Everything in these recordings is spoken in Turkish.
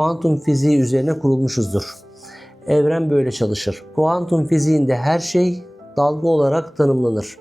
kuantum fiziği üzerine kurulmuşuzdur. Evren böyle çalışır. Kuantum fiziğinde her şey dalga olarak tanımlanır.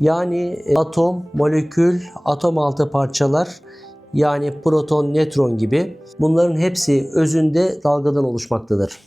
Yani e, atom, molekül, atom altı parçalar yani proton, nötron gibi bunların hepsi özünde dalgadan oluşmaktadır.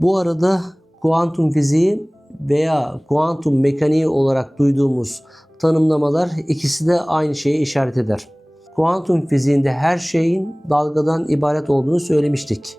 Bu arada kuantum fiziği veya kuantum mekaniği olarak duyduğumuz tanımlamalar ikisi de aynı şeye işaret eder. Kuantum fiziğinde her şeyin dalgadan ibaret olduğunu söylemiştik.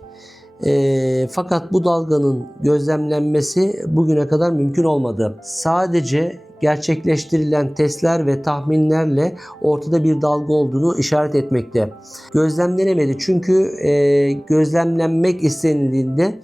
Ee, fakat bu dalganın gözlemlenmesi bugüne kadar mümkün olmadı. Sadece gerçekleştirilen testler ve tahminlerle ortada bir dalga olduğunu işaret etmekte. Gözlemlenemedi çünkü e, gözlemlenmek istenildiğinde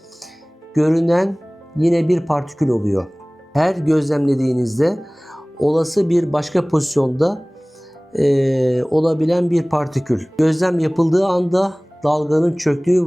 görünen yine bir partikül oluyor. Her gözlemlediğinizde olası bir başka pozisyonda e, olabilen bir partikül. Gözlem yapıldığı anda dalganın çöktüğü